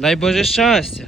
Дай Боже щастя.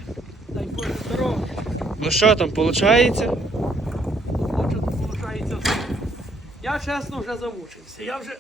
Дай Боже здоров'я. Ну що там, виходить? Я чесно вже замучився. Я вже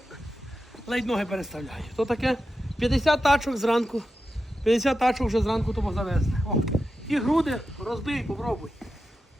ледь ноги переставляю. То таке 50 тачок зранку. 50 тачок вже зранку тому завезли. О, і груди розбий, попробуй.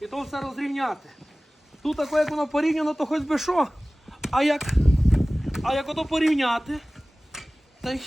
І то все розрівняти. Тут таке, як воно порівняно, то хоч би що. А як, а як ото порівняти, та й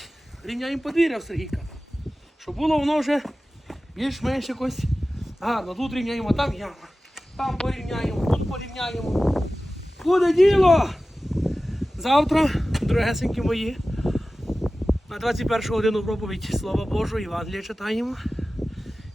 рівняємо подвір'я в Сергійка. Щоб було воно вже більш-менш якось гарно. Тут рівняємо, там яма. Там порівняємо, тут порівняємо. Буде діло! Завтра, дорогесенькі мої, на 21 годину проповідь Слова Божого, Євангелія читаємо.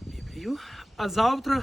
Біблію. А завтра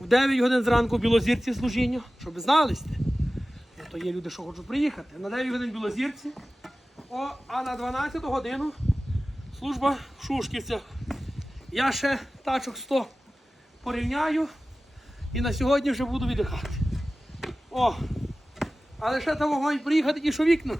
в 9 годин зранку білозірці служіння, щоб знали. То є люди, що хочуть приїхати. На 9 годин білозірці. О, а на 12 годину служба в Шушківцях. Я ще тачок 100 порівняю і на сьогодні вже буду віддихати. О! Але ще там мають приїхати ті, що вікна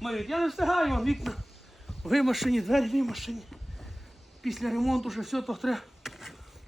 мають. Я не встигаю вон вікна. Вимашені, двері вимашені. Після ремонту ще все то треба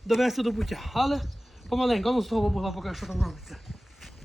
довести до пуття. Але помаленьку, ну з того була поки що там робиться.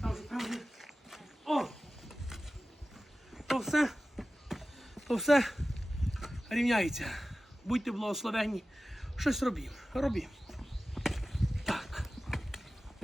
Там вже певне. О! То все, то все рівняється. Будьте благословенні. Щось робімо. Робім.